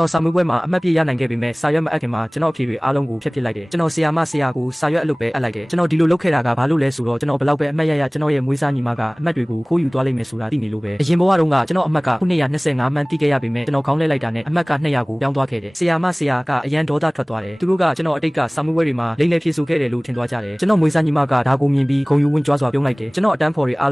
ကျွန်တော်စာမေးပွဲမှာအမှတ်ပြရနိုင်ခဲ့ပေမဲ့စာရွက်မအပ်ခင်မှာကျွန်တော်အဖြေတွေအားလုံးကိုဖျက်ပစ်လိုက်တယ်ကျွန်တော်ဆရာမဆရာကိုစာရွက်အလုပ်ပဲအပ်လိုက်တယ်ကျွန်တော်ဒီလိုလုပ်ခဲ့တာကဘာလို့လဲဆိုတော့ကျွန်တော်ဘယ်လောက်ပဲအမှတ်ရရကျွန်တော်ရဲ့မွေးစားညီမကအမှတ်တွေကိုခိုးယူသွားလိမ့်မယ်ဆိုတာသိနေလို့ပဲအရင်ဘဝတုန်းကကျွန်တော်အမှတ်က925မှန်တိခဲ့ရပေမဲ့ကျွန်တော်ခေါင်းလဲလိုက်တာနဲ့အမှတ်က200ကိုပြောင်းသွားခဲ့တယ်ဆရာမဆရာကအရန်ဒေါသထွက်သွားတယ်သူတို့ကကျွန်တော်အတိတ်ကစာမေးပွဲတွေမှာလိမ့်လေဖြေဆိုခဲ့တယ်လို့ထင်သွားကြတယ်ကျွန်တော်မွေးစားညီမကဒါကိုမြင်ပြီးဂုံယူဝင်ကြွားစွာပြုံးလိုက်တယ်ကျွန်တော်အတန်းဖော်တွေအား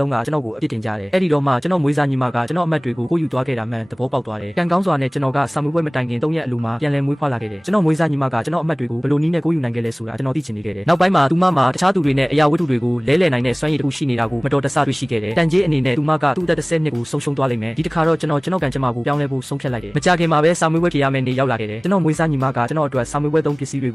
လုံးကကျွန်တော်ကိုအပြစ်တင်ကြတယ်အဲ့ဒီတော့မှကျွန်တော်မွေးစားညီမကကျွန်တော်အမှတ်တွေကိုခိုးယူသွားခဲ့တာမှန်သဘောပေါက်သွားတယ်ကံကောင်းစွာနဲ့ကျွန်တော်ကစာမေးပွဲမတိုင်ခင်3ရက်အလိုမှာပြန်လည်မွေးဖွားလာခဲ့တယ်ကျွန်တော်မွေးစားညီမကကျွန်တော်အမှတ်တွေကိုဘယ်လိုနည်းနဲ့ခိုးယူနိုင်ခဲ့လဲဆိုတာကျွန်တော်သိချင်နေခဲ့တယ်နောက်ပိုင်းမှာသူမမှာတခြားသူတွေနဲ့အရာဝတ္ထုတွေကိုလဲလှယ်နိုင်တဲ့စွမ်းရည်တစ်ခုရှိနေတာကိုမတော်တဆတွေ့ရှိခဲ့တယ်တန်ကြီးအနေနဲ့သူမကသူ့အသက်30နှစ်ကိုဆုံးရှုံးသွားလိမ့်မယ်ဒီတစ်ခါတော့ကျွန်တော်ကျွန်တော်ကံကြမ္မာကိုပြောင်းလဲဖို့ဆုံးဖြတ်လိုက်တယ်မကြခင်မှာပဲစာမေးပွဲဖြေရမယ့်နေ့ရောက်လာခဲ့တယ်ကျွန်တော်မွေးစားညီမကကျွန်တော်အတွက်စာမေးပွဲသုံးပစ္စည်းတွေ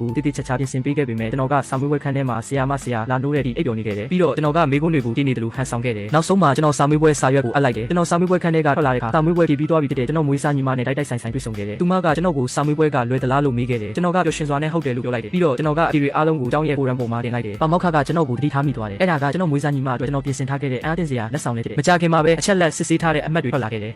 ကိုတိတိကျကျပြင်ဆင်ပေးခဲ့ပေမဲ့ကျွန်တော်ကစာမေးပွဲခန်းထဲမှာဆရာမဆရာလာနိုးတဲ့ဒီအိပ်ပျော်နေခဲ့တယ်ပြီးတော့ကျွန်တော်ကမေးခွန်းတွေကိုတင်းနေတယ်လို့ဟန်ဆောင်ခဲ့တယ်နောက်ဆုံးမှာကျွန်တော်စာမေးပွဲစာရွက်ကိုအပ်လိုက်တယ်ကျွန်တော်စာမေးပွဲခန်းထဲကထွက်လာတဲ့အခါစာမေးပွဲဖြေပြီးသွားပြီတဲ့ကျွန်တော်မွေးစားညီမနဲ့တိုက်တိုက်ဆိုင်ဆိုင်တွေ့ဆုံခဲ့တယ်သူမကကျွန်တော်ကိုစာမေးပွဲကလွယ်သလားလို့မေးခဲ့တယ်ကျွန်တော်ကပျော်ရွှင်စွာနဲ့ဟုတ်တယ်လို့ပြောလိုက်တယ်ပြီးတော့ကျွန်တော်ကအဖြေတွေအားလုံးကိုအကြောင်းရဲ့ကိုရန်ပုံမှာတင်လိုက်တယ်ပါမောက္ခကကျွန်တော်ကိုတတိထားမိသွားတယ်အဲ့ဒါကကျွန်တော်မွေးစားညီမအတွက်ကျွန်တော်ပြင်ဆင်ထားခဲ့တဲ့အားတင်စရာလက်ဆောင်လေးတဲ့မကြခင်မှာပဲအချက်လက်စစ်ဆေးထားတဲ့အမှတ်တွေထွက်လာခဲ့တယ်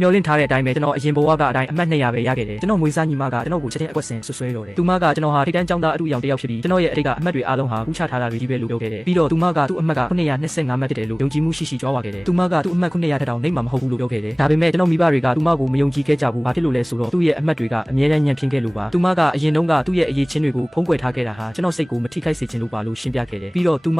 မျှော်လင့်ထားတဲ့အတိုင်းပဲကျွန်တော်အရင်ဘဝကအတိုင်းအမှတ်200ပဲရခဲ့တယ်ကျွန်တော်မွေးစားညီမကကျွန်တော်ကိုချက်ချင်းအကွက်ဆင်ဆွဆွဲတော့တယ်သူမကကျွန်တော်ဟာထိတ်တန်းចောင်းသားအတူအယောင်တစ်ယောက်ဖြစ်ပြီးကျွန်တော်ရဲ့အတိတ်ကအမှတ်တွေအားလုံးဟာကူးချထားတာတွေကြီးပဲလို့ပြောခဲ့တယ်ပြီးတော့သူမကသူ့အမှတ်က925မှတ်ဖြစ်တယ်လို့ယုံကြည်မှုရှိရှိကြွားဝါခဲ့တယ်သူမကသူ့အမှတ်900တက်တောင်နေမှာမဟုတ်ဘူးလို့ပြောခဲ့တယ်ဒါပေမဲ့ကျွန်တော်မိဘတွေကသူမကိုမယုံကြည်ခဲ့ကြဘူးဘာဖြစ်လို့လဲဆိုတော့သူ့ရဲ့အမှတ်တွေကအမြဲတမ်းညံ့ဖျင်းခဲ့လို့ပါသူမကအရင်တုန်းကသူ့ရဲ့အရေးချင်းတွေကိုဖုံးကွယ်ထားခဲ့တာဟာကျွန်တော်စိတ်ကိုမထိခိုက်စေချင်လို့ပါလို့ရှင်းပြခဲ့တယ်ပြီးတော့သူမ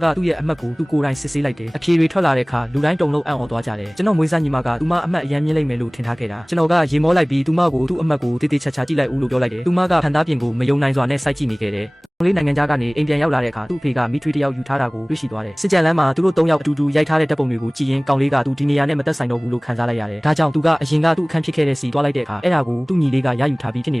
ကသူ့ရဲ့အမှတ်ကိုသူကိုယ်တိုင်စစ်ဆေးလိုက်တယ်အဖြေတွေထွက်လာတဲ့အခါလူတိုင်းတုံလုံးအံ့ဩသွားကြတယ်ကျွန်တော်မွေးစားညီမကသူမအမှတ်အရင်မြင်လိုက်မယ်လို့ထင်ထားခဲ့တာကျွန်တော်ကရေမောလိုက်ပြီးသူမကိုသူ့အမှတ်ကိုတိတိကျကျကြည့်လိုက်ဦးလို့ပြောလိုက်တယ်သူမကဖန်သားပြင်ကိုမယုံနိုင်စွာနဲ့စိုက်ကြည့်နေခဲ့တယ်က လေးနိုင်ငံသားကနေအိမ်ပြန်ရောက်လာတဲ့အခါသူ့အဖေကမိထွေးတစ်ယောက်ယူထားတာကိုတွေ့ရှိသွားတယ်။စစ်ကြံလမ်းမှာသူတို့၃ယောက်အတူတူရိုက်ထားတဲ့တပ်ပုံတွေကိုကြည့်ရင်ကောင်လေးကသူဒီနေရာနဲ့မသက်ဆိုင်တော့ဘူးလို့ခံစားလိုက်ရတယ်။ဒါကြောင့်သူကအရင်ကသူ့အခန်းဖြစ်ခဲ့တဲ့စီတွားလိုက်တဲ့အခါအဲ့ဒါကိုသူ့ညီလေးကရယူထားပြီးဖြစ်နေ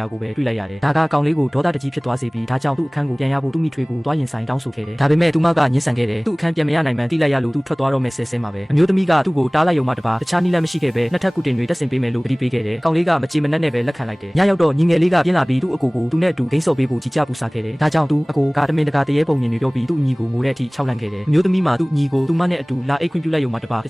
တာကိုပဲတွေ့လိုက်ရတယ်။ဒါကကောင်လေးကိုဒေါသတကြီးဖြစ်သွားစေပြီးဒါကြောင့်သူ့အခန်းကိုပြန်ရဖို့သူ့မိထွေးကိုတွားရင်ဆိုင်တောင်းဆိုခဲ့တယ်။ဒါပေမဲ့သူမကညှင်းဆန်ခဲ့တယ်။သူ့အခန်းပြန်မရနိုင်မှန်းတိလိုက်ရလို့သူထွက်သွားတော့မယ်ဆဲဆဲမှာပဲ။အမျိုးသမီးကသူ့ကိုတားလိုက်ရုံမှတပါတခြားနည်းလမ်းမရှိခဲ့ပဲနှစ်ထပ်ကုတင်တွေတက်ဆင်ပေးမယ်လို့ပြပေးခဲ့တယ်။ကောင်လေးကမချေမနှက်နဲ့ပဲလက်ခံလိုက်တယ်။ညရောက်တော့ညီငယ်လေးကပြင်းလာပြီးသူ့အကိုကိုသူနဲ့အတူဂိမ်းဆော့ပေးဖို့ကြီးကြပူစားခဲ့တယ်။ဒါကြောင့်သူအကိုကတမင်တကာတရေပုံမြင်တွေပြောပြီးသူ့ညီကိုငိုတဲ့အထိခြောက်လန့်ခဲ့တယ်။မျိုးသမီးမှာသူ့ညီကိုသူမနဲ့အတူလာအိတ်ခွင့်ပြုလိုက်ရုံမှတပါတ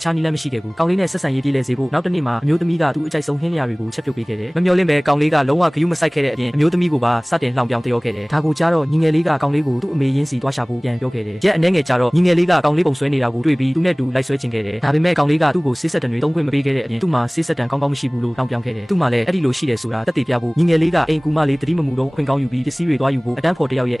ခြားနည်းလမ်းမရှိခဲ့ဘူး။ကောင်လေးနဲ့ဆက်ဆံရေးပြေးလဲစေဖို့နောက်တစ်နေ့မှာအမျိုးသမီးကသူ့အကြိုက်ဆုံးဟင်းလျာတွေကိုချက်ပြုတ်ပေးခဲ့တယ်။မမျော်လင့်ပဲကောင်လေးကလုံးဝဂယုမဆိုင်ခဲ့တဲ့အပြင်အမျိုးသမီးကိုပါစတင်လှောင်ပြောင်တရောခဲ့တယ်။ဒါကိုကြားတော့ညီငယ်လေးကကောင်လေးကိုသူ့အမေရင်းစီတွားရှာဖို့ပြန်ပြောခဲ့တယ်။ရက်အနှဲငယ်ကြားတော့ညီငယ်လေးကကောင်လေးပုံဆွဲနေတာကိုတွေ့ပြီးသူနဲ့တူလိုက်ဆွဲချင်ခဲ့တယ်။ဒါပေမဲ့ကောင်လေးကသူ့ကိုဆေးဆက်တံတွေတုံးခွင့်မပေးခဲ့တဲ့အပြင်သူ့မှာဆေးဆက်တံကောင်းကောင်းမရှိဘူးလို့တောင်းပြောင်းခဲ့တယ်။သူ့မှာလည်းအဲ့ဒီလိုရှိတယ်ဆိုတာတက်တည်ပြဖို့ညီငယ်လေးကအိမ်ကူမလေးတတိမမူတော့အခွင့်ကောင်းယူပြီးပစ္စည်းတွေတွားယူဖို့အတန်းဖော်တယောက်ရဲ့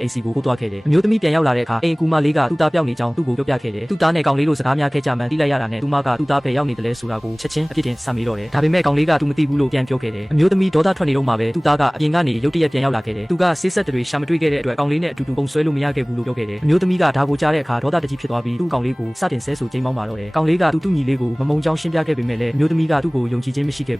အိမ်စီကိုပို့သွားခဲ့တယ်။အမျိုးသမီးပြန်ရောက်လာတဲ့အခါအိမ်ကူမလေးကသူ့သားပြောက်နေကြောင်းသူ့ကိုပြောပြခဲ့တယ်။သူ့သားနဲ့ကောင်လေးတို့စကားများခဲ့ကြမှန်းသိလိုက်ရတာနဲ့သူမကသူ့သားပဲရောက်နေတယ်လဲဆိုတာကိုချက်ချင်းအပြစ်တင်ဆံမိတော့တယ်။ဒါပေမဲ့ကောင်လေးကသူမသိဘူးလို့ပြန်ပြောခဲ့တယ်။အမျိုးသမီးဒေါသထွက်နေတော့မှပဲသူ့သားကအပြင်ကနေရုတ်တရက်ပြန်ရောက်လာခဲ့တယ်။သူကဆေးဆက်တွေရှာမတွေ့ခဲ့တဲ့အတွက်ကောင်လေးနဲ့အတူတူပုံဆွဲလို့မရခဲ့ဘူးလို့ပြောခဲ့တယ်။အမျိုးသမီးကဒါကိုကြားတဲ့အခါဒေါသတကြီးဖြစ်သွားပြီးသူ့ကောင်လေးကိုစတင်ဆဲဆိုချိန်မောင်းမာတော့တယ်။ကောင်လေးကသူ့သူ့ညီလေးကိုမမုံကြောင်းရှင်းပြခဲ့ပေမဲ့လည်းအမျိုးသမီးကသူ့ကိုယုံကြည်ခြင်းမရှိခဲ့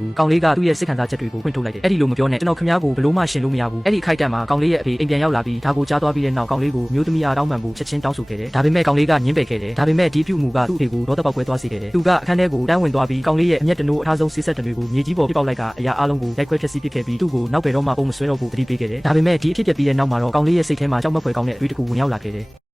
ဘူး။ကောင်လေးကသူ့ရဲ့စိတ်ခံစားချက်တွေကိုဖွင့်ထုတ်လိုက်တယ်။အဲ့ဒီလိုမပြောနဲ့ကျွန်တော်ခင်ဗျားကိုဘလို့မှရှင်လို့မရဘူး။အဲ့ဒီခိုက်တန်မှာကောင်လေးရဲ့အဖေအိမ်ပြန်ရောက်လာပြီးဒါကိုကြားသွားပြီးတဲ့နောက်ကောင်လေးကိုအမျိုးသမီးအားတောင်းပန်ဖို့ချက်ချင်းတောင်းဆိုခဲ့တယ်။ဒါပေမဲ့ကောင်လေးကညှင်းပယ်ခဲ့တယ်။ဒါပေမဲ့ဒီပြုမှုကသူ့အဖေကိုဒေါသပေါက်ကွဲသွားစေခဲ့တယ်။သူကအခန်းထဲကိုတန်းဝင်သွားပြီးကောင်လေးရဲ့အမျက်တနိုးအထားဆုံးဆေးဆက်တွေကိုမြေကြီးပေါ်ပြပောက်လိုက်ကအရာအလုံးကိုရိုက်ခွဲဖျက်ဆီးပစ်ခဲ့ပြီးသူ့ကိုနောက်ဘယ်တော့မှပုံမဆွဲတော့ဘူးတတိပေးခဲ့တယ်။ဒါပေမဲ့ဒီအဖြစ်ပြက်ပြီးတဲ့နောက်မှာတော့ကောင်လေးရဲ့စိတ်ထဲမှာကြောက်မက်ဖွယ်ကောင်းတဲ့အတွေ့အကြုံဝင်ရောက်လာခဲ့တယ်။